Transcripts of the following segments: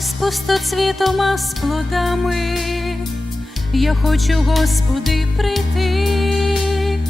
з пустоцвітом, а з плодами. Я хочу, Господи, прийти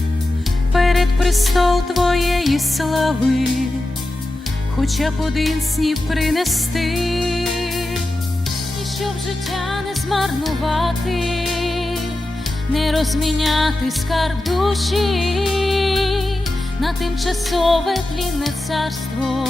перед престол Твоєї слави, хоча б один сніп принести, і щоб життя не змарнувати, не розміняти скарб душі на тимчасове тлінне царство,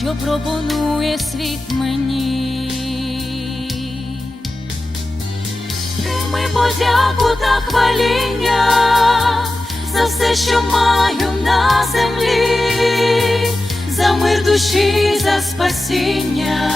що пропонує світ мені. Прийми подяку та хваління за все, що маю на землі, за мир душі, за спасіння.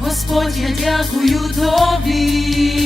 Господь, я дякую тобі.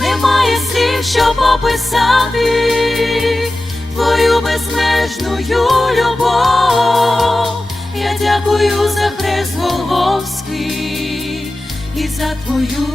Немає слів, щоб описати твою безмежною любов. Дякую за хрест Голговський і за твою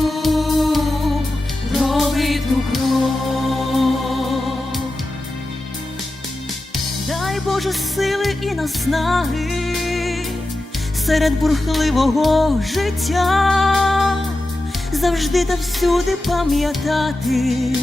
пролиту кров. Дай Боже сили і наснаги серед бурхливого життя, завжди та всюди пам'ятати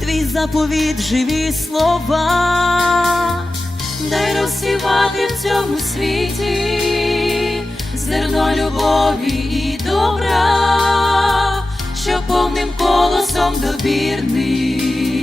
твій заповіт, живі слова. Дай розсівати в цьому світі зерно любові і добра, що повним колосом добірним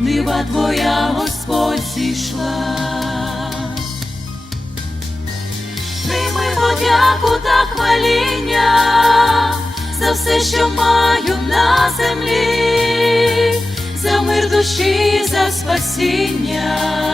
нива твоя Господь зійшла. Прийми подяку та хваління за все, що маю на землі, за мир душі, за спасіння.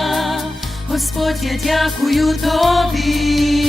Господь, я дякую тобі.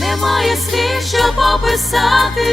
Немає слів, щоб описати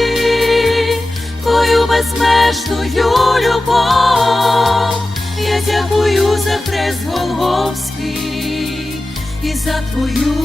твою безмежною любов. Я дякую за хрест Голговський і за твою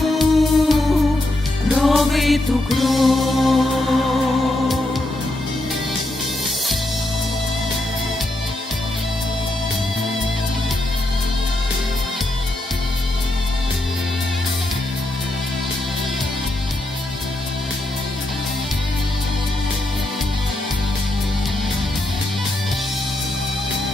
пролиту кров.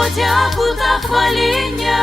Подяку та хваління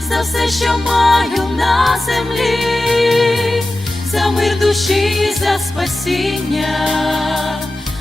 за все, що маю на землі, за мир душі, за спасіння.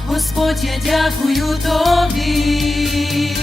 Господь, я дякую тобі.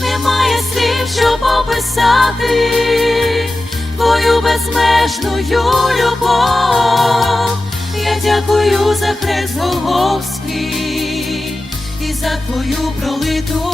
Немає слів, щоб описати твою безмежною любов. Я дякую за хрест Голговський і за твою пролиту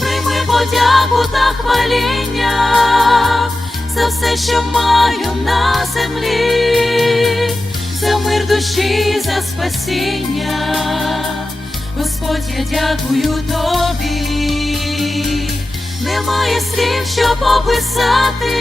Прийми подяку та хваління за все, що маю на землі, за мир душі, за спасіння. Господь, я дякую тобі. Немає слів, щоб описати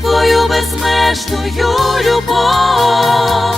твою безмежною любов.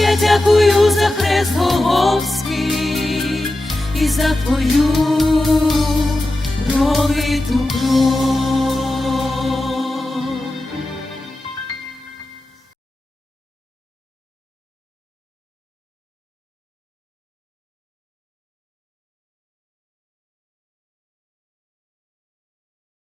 Я дякую за хрест Голговський і за твою пролиту кров.